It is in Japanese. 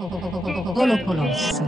ホロコロス。